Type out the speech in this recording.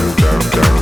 down, down, down.